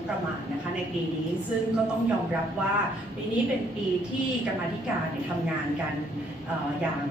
บประมาณนะคะในปีนี้ซึ่งก็ต้องยอมรับว่าปีนี้เป็นปีที่กรรมธิการทำงานกันอออย่าง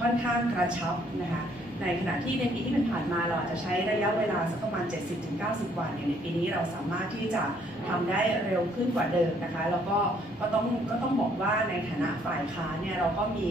ค่อนข้างกระชับนะคะ ในขณะที่ในปีที่ผ่านมาเราอาจจะใช้ระยะเวลาสักประมาณ 70-90 วันเนี่ยในปีนี้เราสามารถที่จะทำได้เร็วขึ้นกว่าเดิมนะคะ แล้วก็ก็ต้องก็ต้องบอกว่าในฐานะฝ่ายค้านเนี่ยเราก็มี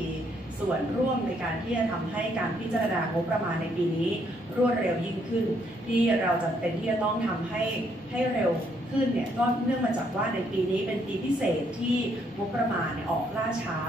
ส่วนร่วมในการที่จะทำให้การพิจารณางบประมาณในปีนี้รวดเร็วยิ่งขึ้น ที่เราจะเป็นที่จะต้องทำให้ให้เร็ว ขึ้นเนี่ยก็เนื่องมาจากว่าในปีนี้เป็นปีพิเศษที่งบประมาณเนี่ออกล่าช้า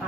ไป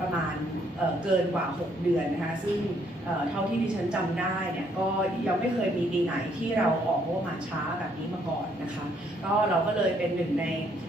ประมาณเเกินกว่า 6 เดือนนะคะซึ่งเเท่าที่ดิฉันจำได้เนี่ยก็ยังไม่เคยมีปีไหนที่เราออกงบมาช้าแบบนี้มาก่อนนะคะก็เราก็เลยเป็นหนึ่งใน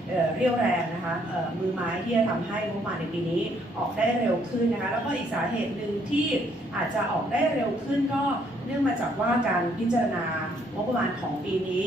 เเรี่ยวแรงนะคะมือไม้ที่จะทำให้งบประมาณในปีนี้ออกได้เร็วขึ้นนะคะแล้วก็อีกสาเหตุหนึ่งที่อาจจะออกได้เร็วขึ้นก็เนื่องมาจากว่าการพิจารณางบประมาณของปีนี้